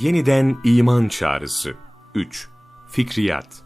Yeniden iman çağrısı 3. Fikriyat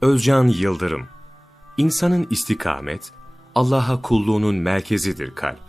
Özcan Yıldırım İnsanın istikamet, Allah'a kulluğunun merkezidir kalp.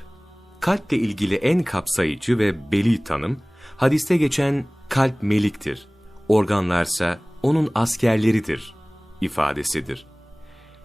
Kalple ilgili en kapsayıcı ve beli tanım, hadiste geçen kalp meliktir, organlarsa onun askerleridir ifadesidir.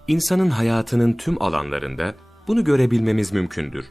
İnsanın hayatının tüm alanlarında bunu görebilmemiz mümkündür.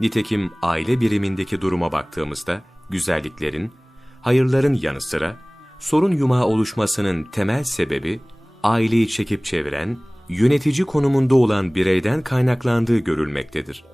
Nitekim aile birimindeki duruma baktığımızda güzelliklerin, hayırların yanı sıra sorun yumağı oluşmasının temel sebebi aileyi çekip çeviren, yönetici konumunda olan bireyden kaynaklandığı görülmektedir.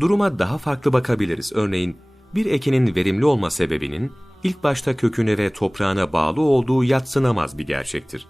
Duruma daha farklı bakabiliriz. Örneğin bir ekinin verimli olma sebebinin ilk başta köküne ve toprağına bağlı olduğu yatsınamaz bir gerçektir.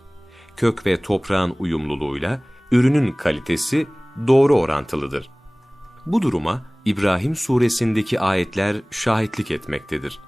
Kök ve toprağın uyumluluğuyla ürünün kalitesi doğru orantılıdır. Bu duruma İbrahim suresindeki ayetler şahitlik etmektedir.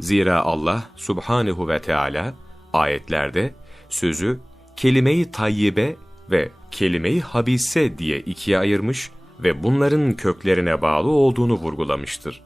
Zira Allah subhanehu ve Teala ayetlerde sözü kelime-i tayyibe ve kelime-i habise diye ikiye ayırmış ve bunların köklerine bağlı olduğunu vurgulamıştır.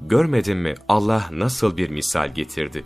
Görmedin mi Allah nasıl bir misal getirdi?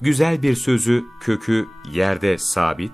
Güzel bir sözü kökü yerde sabit,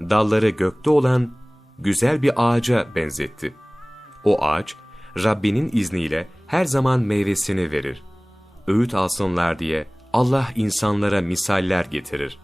dalları gökte olan güzel bir ağaca benzetti. O ağaç, Rabbinin izniyle her zaman meyvesini verir. Öğüt alsınlar diye Allah insanlara misaller getirir.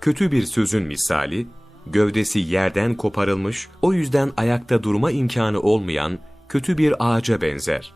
Kötü bir sözün misali, gövdesi yerden koparılmış, o yüzden ayakta durma imkanı olmayan kötü bir ağaca benzer.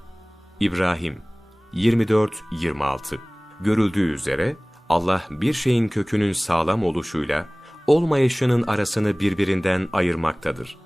İbrahim 24-26 Görüldüğü üzere Allah bir şeyin kökünün sağlam oluşuyla olmayışının arasını birbirinden ayırmaktadır.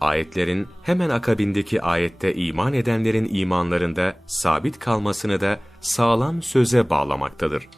Ayetlerin hemen akabindeki ayette iman edenlerin imanlarında sabit kalmasını da sağlam söze bağlamaktadır.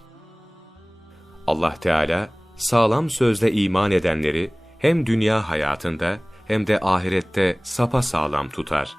Allah Teala sağlam sözle iman edenleri hem dünya hayatında hem de ahirette sapa sağlam tutar.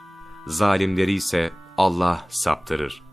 Zalimleri ise Allah saptırır.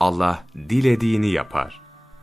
Allah dilediğini yapar.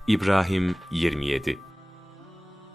İbrahim 27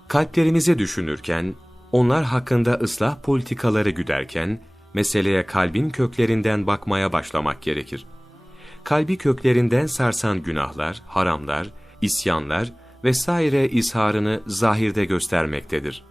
Kalplerimizi düşünürken, onlar hakkında ıslah politikaları güderken, meseleye kalbin köklerinden bakmaya başlamak gerekir. Kalbi köklerinden sarsan günahlar, haramlar, isyanlar vesaire izharını zahirde göstermektedir.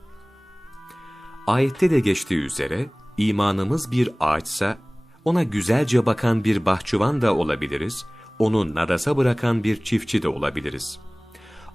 Ayette de geçtiği üzere, imanımız bir ağaçsa, ona güzelce bakan bir bahçıvan da olabiliriz, onu nadasa bırakan bir çiftçi de olabiliriz.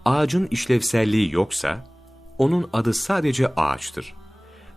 Ağacın işlevselliği yoksa, onun adı sadece ağaçtır.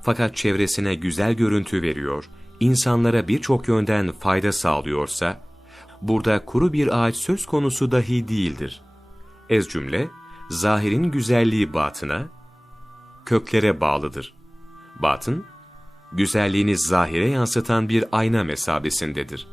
Fakat çevresine güzel görüntü veriyor, insanlara birçok yönden fayda sağlıyorsa, burada kuru bir ağaç söz konusu dahi değildir. Ez cümle, zahirin güzelliği batına, köklere bağlıdır. Batın, güzelliğini zahire yansıtan bir ayna mesabesindedir.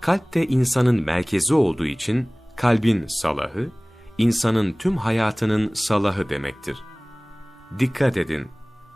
Kalp de insanın merkezi olduğu için kalbin salahı, insanın tüm hayatının salahı demektir. Dikkat edin,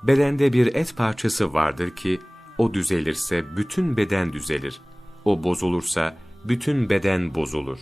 bedende bir et parçası vardır ki, o düzelirse bütün beden düzelir. O bozulursa bütün beden bozulur.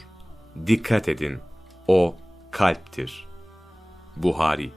Dikkat edin, o kalptir. Buhari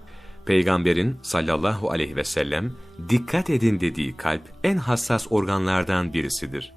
Peygamberin sallallahu aleyhi ve sellem dikkat edin dediği kalp en hassas organlardan birisidir.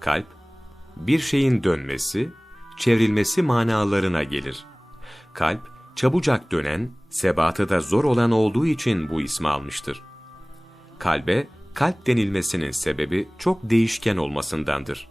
Kalp, bir şeyin dönmesi, çevrilmesi manalarına gelir. Kalp, çabucak dönen, sebatı da zor olan olduğu için bu ismi almıştır. Kalbe, kalp denilmesinin sebebi çok değişken olmasındandır.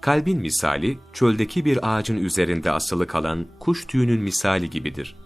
Kalbin misali, çöldeki bir ağacın üzerinde asılı kalan kuş tüyünün misali gibidir.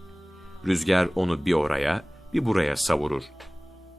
Rüzgar onu bir oraya, bir buraya savurur.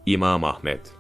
İmam Ahmet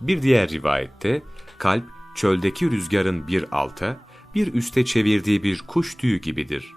Bir diğer rivayette, kalp, çöldeki rüzgarın bir alta, bir üste çevirdiği bir kuş tüyü gibidir.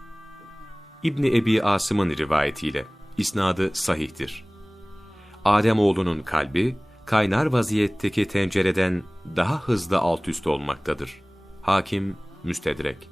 İbni Ebi Asım'ın rivayetiyle, isnadı sahihtir. Ademoğlunun kalbi, kaynar vaziyetteki tencereden daha hızlı alt üst olmaktadır. Hakim, müstedrek.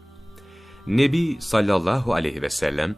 Nebi sallallahu aleyhi ve sellem,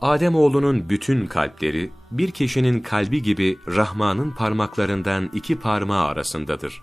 Ademoğlunun bütün kalpleri, bir kişinin kalbi gibi Rahman'ın parmaklarından iki parmağı arasındadır.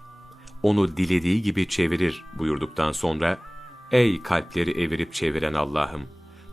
Onu dilediği gibi çevirir buyurduktan sonra, Ey kalpleri evirip çeviren Allah'ım!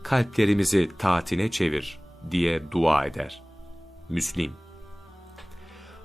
Kalplerimizi taatine çevir diye dua eder. Müslim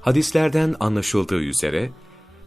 Hadislerden anlaşıldığı üzere,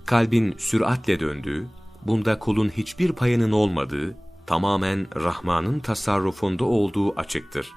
kalbin süratle döndüğü, bunda kulun hiçbir payının olmadığı, tamamen Rahman'ın tasarrufunda olduğu açıktır.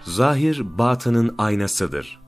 Zahir batının aynasıdır.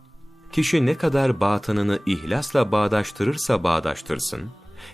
Kişi ne kadar batınını ihlasla bağdaştırırsa bağdaştırsın,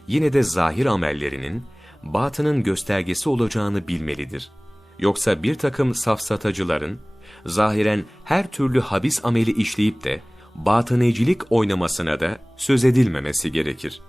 yine de zahir amellerinin batının göstergesi olacağını bilmelidir. Yoksa bir takım safsatacıların, zahiren her türlü habis ameli işleyip de, batınecilik oynamasına da söz edilmemesi gerekir.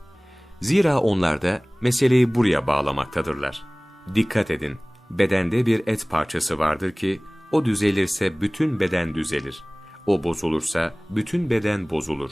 Zira onlar da meseleyi buraya bağlamaktadırlar. Dikkat edin, bedende bir et parçası vardır ki, o düzelirse bütün beden düzelir. O bozulursa bütün beden bozulur.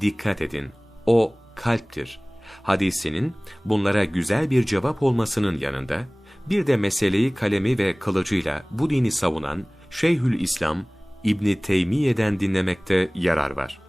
Dikkat edin, o kalptir. Hadisinin bunlara güzel bir cevap olmasının yanında, bir de meseleyi kalemi ve kılıcıyla bu dini savunan Şeyhül İslam İbni Teymiye'den dinlemekte yarar var.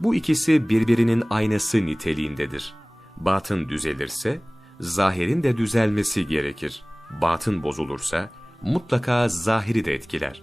Bu ikisi birbirinin aynası niteliğindedir. Batın düzelirse, zahirin de düzelmesi gerekir. Batın bozulursa, mutlaka zahiri de etkiler.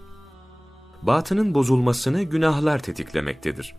Batının bozulmasını günahlar tetiklemektedir.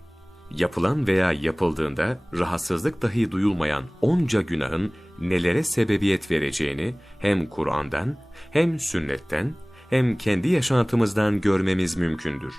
Yapılan veya yapıldığında rahatsızlık dahi duyulmayan onca günahın nelere sebebiyet vereceğini hem Kur'an'dan hem sünnetten hem kendi yaşantımızdan görmemiz mümkündür.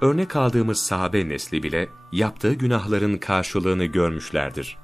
Örnek aldığımız sahabe nesli bile yaptığı günahların karşılığını görmüşlerdir.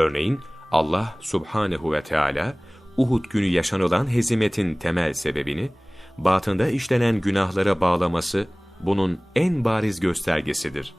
Örneğin Allah subhanehu ve Teala Uhud günü yaşanılan hezimetin temel sebebini, batında işlenen günahlara bağlaması bunun en bariz göstergesidir.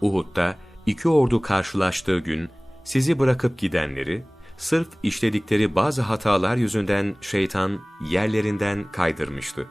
Uhud'da iki ordu karşılaştığı gün sizi bırakıp gidenleri, sırf işledikleri bazı hatalar yüzünden şeytan yerlerinden kaydırmıştı.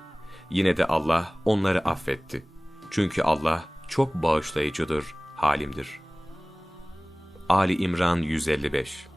Yine de Allah onları affetti. Çünkü Allah çok bağışlayıcıdır, halimdir. Ali İmran 155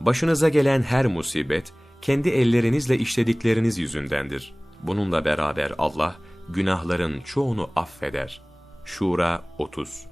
Başınıza gelen her musibet, kendi ellerinizle işledikleriniz yüzündendir. Bununla beraber Allah, günahların çoğunu affeder. Şura 30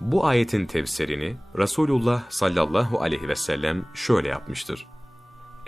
Bu ayetin tefsirini Resulullah sallallahu aleyhi ve sellem şöyle yapmıştır.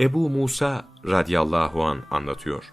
Ebu Musa radıyallahu an anlatıyor.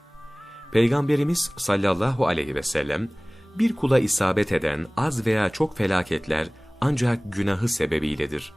Peygamberimiz sallallahu aleyhi ve sellem, bir kula isabet eden az veya çok felaketler ancak günahı sebebiyledir.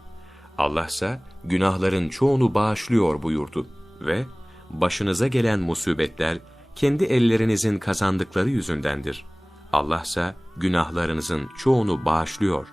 Allah ise günahların çoğunu bağışlıyor buyurdu ve başınıza gelen musibetler kendi ellerinizin kazandıkları yüzündendir. Allah ise günahlarınızın çoğunu bağışlıyor.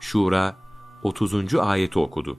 Şura 30. ayeti okudu.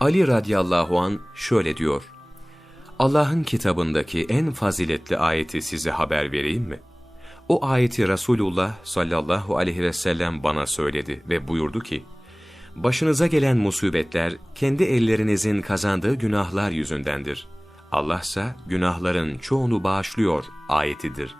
Ali radıyallahu an şöyle diyor. Allah'ın kitabındaki en faziletli ayeti size haber vereyim mi? O ayeti Resulullah sallallahu aleyhi ve sellem bana söyledi ve buyurdu ki, Başınıza gelen musibetler kendi ellerinizin kazandığı günahlar yüzündendir. Allah ise günahların çoğunu bağışlıyor ayetidir.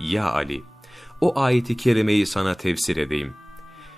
Ya Ali, o ayeti kerimeyi sana tefsir edeyim.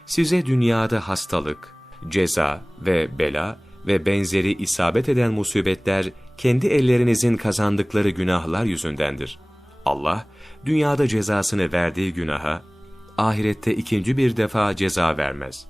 Size dünyada hastalık, ceza ve bela ve benzeri isabet eden musibetler kendi ellerinizin kazandıkları günahlar yüzündendir. Allah, dünyada cezasını verdiği günaha, ahirette ikinci bir defa ceza vermez.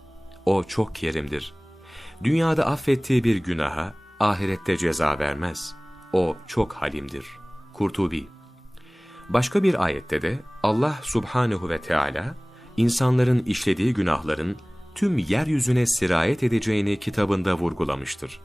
O çok kerimdir. Dünyada affettiği bir günaha, ahirette ceza vermez. O çok halimdir. Kurtubi Başka bir ayette de Allah subhanehu ve Teala insanların işlediği günahların tüm yeryüzüne sirayet edeceğini kitabında vurgulamıştır.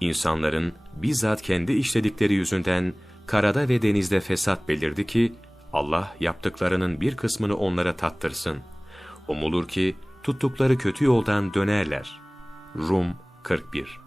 İnsanların bizzat kendi işledikleri yüzünden karada ve denizde fesat belirdi ki, Allah yaptıklarının bir kısmını onlara tattırsın. Umulur ki tuttukları kötü yoldan dönerler. Rum 41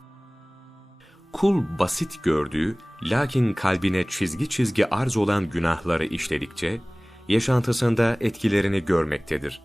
Kul basit gördüğü, lakin kalbine çizgi çizgi arz olan günahları işledikçe, yaşantısında etkilerini görmektedir.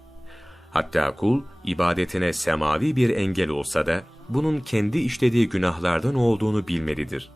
Hatta kul, ibadetine semavi bir engel olsa da, bunun kendi işlediği günahlardan olduğunu bilmelidir.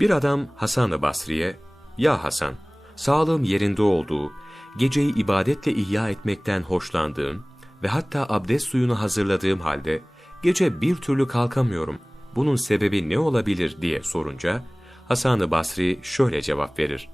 Bir adam Hasan-ı Basri'ye, ''Ya Hasan, sağlığım yerinde olduğu, geceyi ibadetle ihya etmekten hoşlandığım ve hatta abdest suyunu hazırladığım halde, gece bir türlü kalkamıyorum, bunun sebebi ne olabilir diye sorunca, Hasan-ı Basri şöyle cevap verir.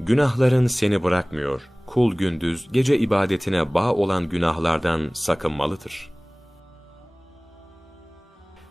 Günahların seni bırakmıyor, kul gündüz gece ibadetine bağ olan günahlardan sakınmalıdır.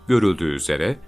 Görüldüğü üzere,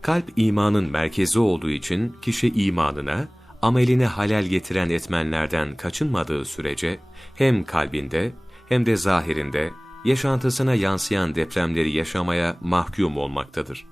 kalp imanın merkezi olduğu için kişi imanına, ameline halel getiren etmenlerden kaçınmadığı sürece, hem kalbinde hem de zahirinde yaşantısına yansıyan depremleri yaşamaya mahkum olmaktadır.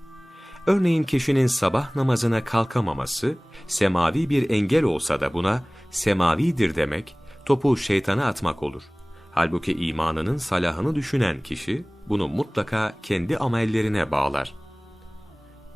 Örneğin kişinin sabah namazına kalkamaması, semavi bir engel olsa da buna semavidir demek, topu şeytana atmak olur. Halbuki imanının salahını düşünen kişi, bunu mutlaka kendi amellerine bağlar.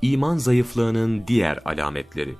İman zayıflığının diğer alametleri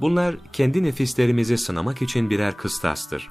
Bunlar kendi nefislerimizi sınamak için birer kıstastır.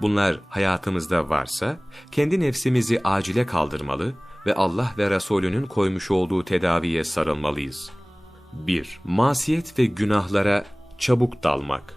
Bunlar hayatımızda varsa, kendi nefsimizi acile kaldırmalı ve Allah ve Resulünün koymuş olduğu tedaviye sarılmalıyız. 1. Masiyet ve günahlara çabuk dalmak.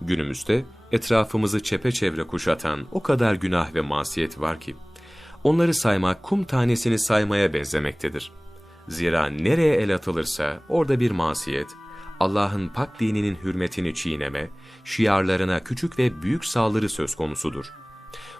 Günümüzde etrafımızı çepeçevre kuşatan o kadar günah ve masiyet var ki, onları saymak kum tanesini saymaya benzemektedir. Zira nereye el atılırsa orada bir masiyet, Allah'ın pak dininin hürmetini çiğneme, şiarlarına küçük ve büyük saldırı söz konusudur.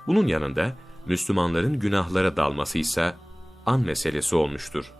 Bunun yanında Müslümanların günahlara dalması ise an meselesi olmuştur.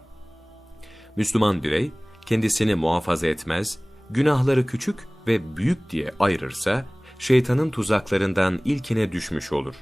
Müslüman birey kendisini muhafaza etmez, günahları küçük ve büyük diye ayırırsa şeytanın tuzaklarından ilkine düşmüş olur.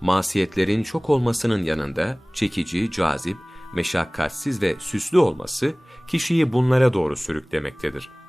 Masiyetlerin çok olmasının yanında çekici, cazip, meşakkatsiz ve süslü olması kişiyi bunlara doğru sürüklemektedir.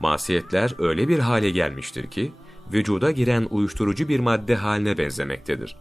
Masiyetler öyle bir hale gelmiştir ki, vücuda giren uyuşturucu bir madde haline benzemektedir.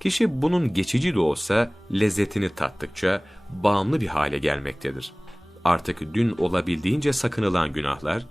Kişi bunun geçici de olsa lezzetini tattıkça bağımlı bir hale gelmektedir. Artık dün olabildiğince sakınılan günahlar,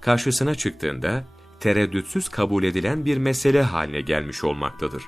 karşısına çıktığında tereddütsüz kabul edilen bir mesele haline gelmiş olmaktadır.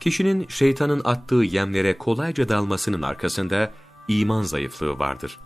Kişinin şeytanın attığı yemlere kolayca dalmasının arkasında iman zayıflığı vardır.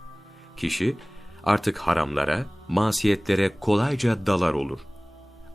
Kişi artık haramlara, masiyetlere kolayca dalar olur.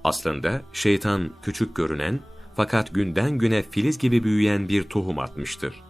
Aslında şeytan küçük görünen fakat günden güne filiz gibi büyüyen bir tohum atmıştır.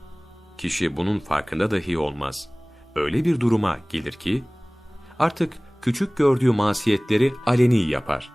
Kişi bunun farkında dahi olmaz. Öyle bir duruma gelir ki, artık küçük gördüğü masiyetleri aleni yapar.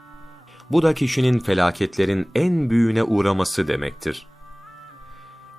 Bu da kişinin felaketlerin en büyüğüne uğraması demektir.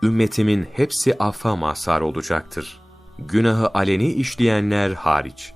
Ümmetimin hepsi affa mahsar olacaktır. Günahı aleni işleyenler hariç.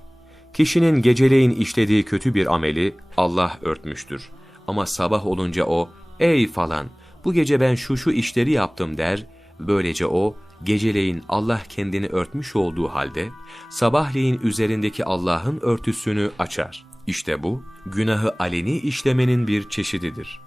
Kişinin geceleyin işlediği kötü bir ameli Allah örtmüştür. Ama sabah olunca o, ey falan, bu gece ben şu şu işleri yaptım der, böylece o, geceleyin Allah kendini örtmüş olduğu halde, sabahleyin üzerindeki Allah'ın örtüsünü açar. İşte bu, günahı aleni işlemenin bir çeşididir.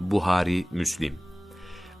Buhari, Müslim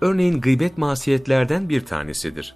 Örneğin gıybet masiyetlerden bir tanesidir.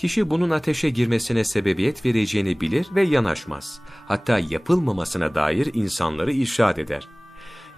Kişi bunun ateşe girmesine sebebiyet vereceğini bilir ve yanaşmaz. Hatta yapılmamasına dair insanları irşad eder.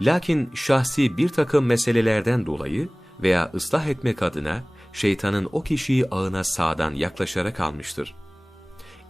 Lakin şahsi bir takım meselelerden dolayı veya ıslah etmek adına şeytanın o kişiyi ağına sağdan yaklaşarak almıştır.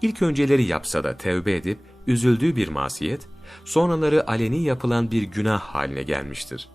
İlk önceleri yapsa da tevbe edip üzüldüğü bir masiyet, sonraları aleni yapılan bir günah haline gelmiştir.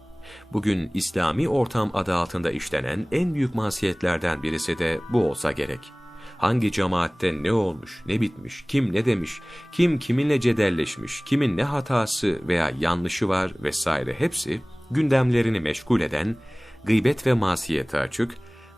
Bugün İslami ortam adı altında işlenen en büyük masiyetlerden birisi de bu olsa gerek hangi cemaatte ne olmuş, ne bitmiş, kim ne demiş, kim kiminle cedelleşmiş, kimin ne hatası veya yanlışı var vesaire hepsi gündemlerini meşgul eden, gıybet ve masiyete açık,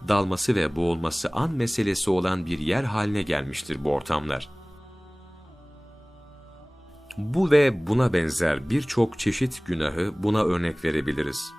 dalması ve boğulması an meselesi olan bir yer haline gelmiştir bu ortamlar. Bu ve buna benzer birçok çeşit günahı buna örnek verebiliriz.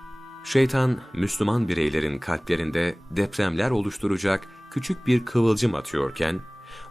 Şeytan, Müslüman bireylerin kalplerinde depremler oluşturacak küçük bir kıvılcım atıyorken,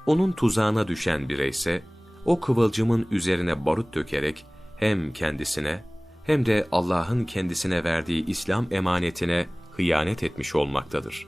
onun tuzağına düşen bireyse, o kıvılcımın üzerine barut dökerek hem kendisine hem de Allah'ın kendisine verdiği İslam emanetine hıyanet etmiş olmaktadır.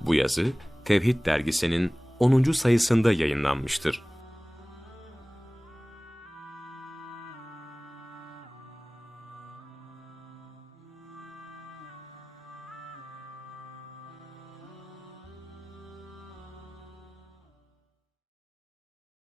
Bu yazı, Tevhid dergisinin 10. sayısında yayınlanmıştır.